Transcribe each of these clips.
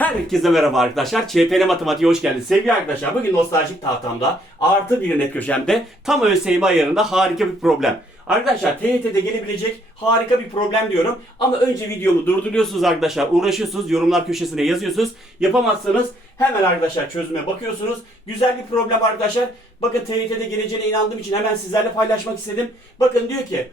Herkese merhaba arkadaşlar. ÇPN Matematiğe hoş geldiniz. Sevgili arkadaşlar bugün nostaljik tahtamda artı bir net köşemde tam ÖSYM ayarında harika bir problem. Arkadaşlar TYT'de gelebilecek harika bir problem diyorum. Ama önce videomu durduruyorsunuz arkadaşlar. Uğraşıyorsunuz. Yorumlar köşesine yazıyorsunuz. Yapamazsanız hemen arkadaşlar çözüme bakıyorsunuz. Güzel bir problem arkadaşlar. Bakın TYT'de geleceğine inandığım için hemen sizlerle paylaşmak istedim. Bakın diyor ki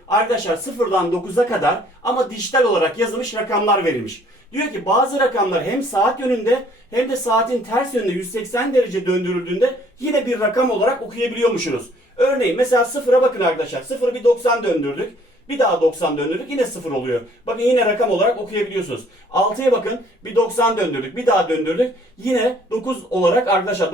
arkadaşlar sıfırdan 9'a kadar ama dijital olarak yazılmış rakamlar verilmiş. Diyor ki bazı rakamlar hem saat yönünde hem de saatin ters yönünde 180 derece döndürüldüğünde yine bir rakam olarak okuyabiliyormuşsunuz. Örneğin mesela sıfıra bakın arkadaşlar. Sıfırı bir 90 döndürdük. Bir daha 90 döndürdük yine 0 oluyor. Bakın yine rakam olarak okuyabiliyorsunuz. 6'ya bakın bir 90 döndürdük bir daha döndürdük. Yine 9 olarak arkadaşlar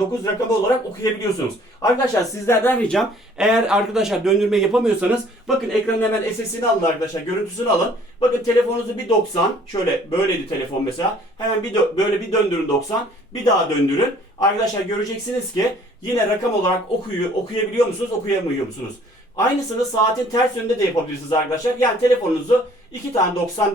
9 rakamı olarak okuyabiliyorsunuz. Arkadaşlar sizlerden ricam eğer arkadaşlar döndürme yapamıyorsanız bakın ekranın hemen SS'ini alın arkadaşlar görüntüsünü alın. Bakın telefonunuzu bir 90 şöyle böyleydi telefon mesela. Hemen bir böyle bir döndürün 90 bir daha döndürün. Arkadaşlar göreceksiniz ki yine rakam olarak okuyu, okuyabiliyor musunuz okuyamıyor musunuz? Aynısını saatin ters yönünde de yapabilirsiniz arkadaşlar. Yani telefonunuzu iki tane 90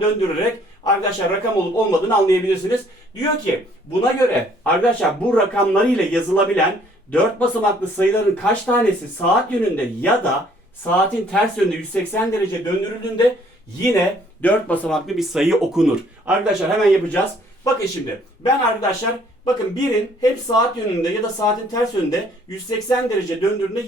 döndürerek arkadaşlar rakam olup olmadığını anlayabilirsiniz. Diyor ki buna göre arkadaşlar bu rakamlarıyla yazılabilen 4 basamaklı sayıların kaç tanesi saat yönünde ya da saatin ters yönünde 180 derece döndürüldüğünde yine 4 basamaklı bir sayı okunur. Arkadaşlar hemen yapacağız. Bakın şimdi ben arkadaşlar bakın birin hem saat yönünde ya da saatin ters yönünde 180 derece döndürdüğünde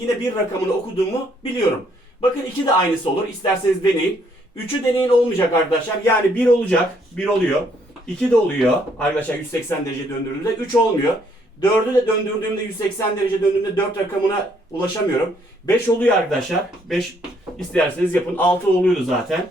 yine bir rakamını okuduğumu biliyorum. Bakın iki de aynısı olur. İsterseniz deneyin. Üçü deneyin olmayacak arkadaşlar. Yani bir olacak. bir oluyor. 2 de oluyor. Arkadaşlar 180 derece döndürdüğümde 3 olmuyor. 4'ü de döndürdüğümde 180 derece döndüğümde 4 rakamına ulaşamıyorum. 5 oluyor arkadaşlar. 5 isterseniz yapın. 6 oluyordu zaten.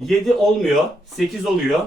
7 olmuyor. 8 oluyor.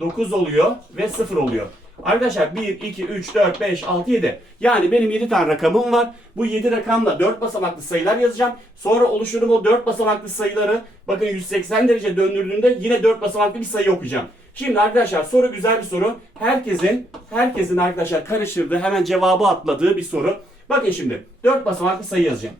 9 oluyor ve 0 oluyor. Arkadaşlar 1, 2, 3, 4, 5, 6, 7. Yani benim 7 tane rakamım var. Bu 7 rakamla 4 basamaklı sayılar yazacağım. Sonra oluştururum o 4 basamaklı sayıları. Bakın 180 derece döndürdüğümde yine 4 basamaklı bir sayı okuyacağım. Şimdi arkadaşlar soru güzel bir soru. Herkesin herkesin arkadaşlar karıştırdığı hemen cevabı atladığı bir soru. Bakın şimdi 4 basamaklı sayı yazacağım.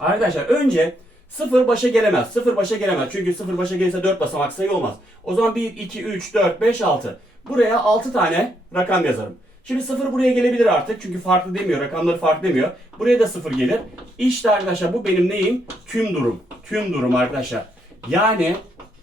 Arkadaşlar önce sıfır başa gelemez. Sıfır başa gelemez. Çünkü sıfır başa gelirse 4 basamak sayı olmaz. O zaman 1, 2, 3, 4, 5, 6. Buraya 6 tane rakam yazarım. Şimdi sıfır buraya gelebilir artık. Çünkü farklı demiyor. Rakamları farklı demiyor. Buraya da sıfır gelir. İşte arkadaşlar bu benim neyim? Tüm durum. Tüm durum arkadaşlar. Yani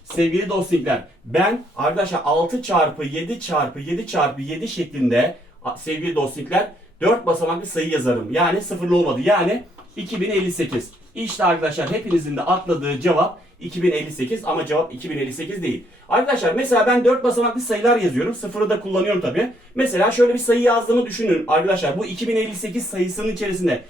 sevgili dostlar ben arkadaşlar 6 çarpı 7 çarpı 7 çarpı 7 şeklinde sevgili dostlar 4 basamaklı sayı yazarım. Yani sıfırlı olmadı. Yani 2058. İşte arkadaşlar hepinizin de atladığı cevap 2058 ama cevap 2058 değil. Arkadaşlar mesela ben 4 basamaklı sayılar yazıyorum. Sıfırı da kullanıyorum tabi. Mesela şöyle bir sayı yazdığımı düşünün. Arkadaşlar bu 2058 sayısının içerisinde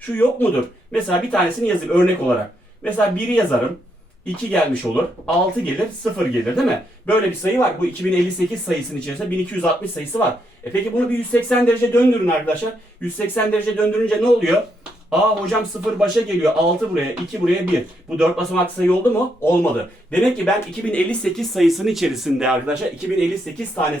şu yok mudur? Mesela bir tanesini yazayım örnek olarak. Mesela 1'i yazarım. 2 gelmiş olur. 6 gelir, 0 gelir değil mi? Böyle bir sayı var. Bu 2058 sayısının içerisinde 1260 sayısı var. E peki bunu bir 180 derece döndürün arkadaşlar. 180 derece döndürünce ne oluyor? Aa hocam 0 başa geliyor. 6 buraya, 2 buraya 1. Bu 4 basamaklı sayı oldu mu? Olmadı. Demek ki ben 2058 sayısının içerisinde arkadaşlar 2058 tane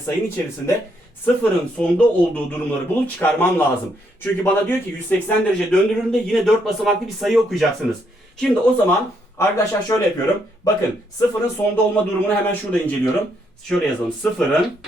sayının içerisinde sıfırın sonda olduğu durumları bulup çıkarmam lazım. Çünkü bana diyor ki 180 derece döndürüldüğünde yine 4 basamaklı bir sayı okuyacaksınız. Şimdi o zaman Arkadaşlar şöyle yapıyorum. Bakın sıfırın sonda olma durumunu hemen şurada inceliyorum. Şöyle yazalım. Sıfırın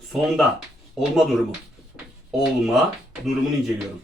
sonda olma durumu. Olma durumunu inceliyorum.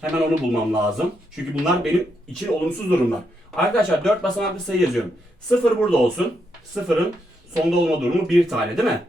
Hemen onu bulmam lazım. Çünkü bunlar benim için olumsuz durumlar. Arkadaşlar 4 basamaklı sayı yazıyorum. Sıfır burada olsun. Sıfırın sonda olma durumu bir tane değil mi?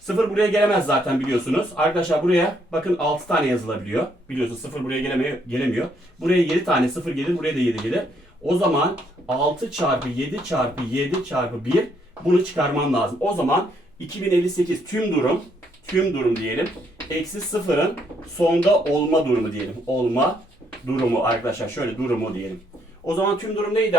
Sıfır buraya gelemez zaten biliyorsunuz. Arkadaşlar buraya bakın 6 tane yazılabiliyor. Biliyorsunuz sıfır buraya gelemiyor, gelemiyor. Buraya 7 tane sıfır gelir. Buraya da 7 gelir. O zaman 6 çarpı 7 çarpı 7 çarpı 1 bunu çıkarmam lazım. O zaman 2058 tüm durum tüm durum diyelim. Eksi sıfırın sonda olma durumu diyelim. Olma durumu arkadaşlar. Şöyle durumu diyelim. O zaman tüm durum neydi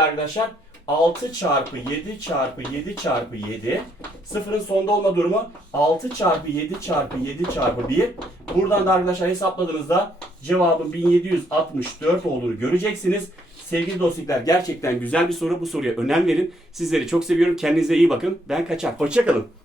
arkadaşlar? 6 çarpı 7 çarpı 7 çarpı 7. Sıfırın sonda olma durumu 6 çarpı 7 çarpı 7 çarpı 1. Buradan da arkadaşlar hesapladığınızda cevabın 1764 olduğunu göreceksiniz. Sevgili dostlar gerçekten güzel bir soru. Bu soruya önem verin. Sizleri çok seviyorum. Kendinize iyi bakın. Ben kaçar. Hoşçakalın.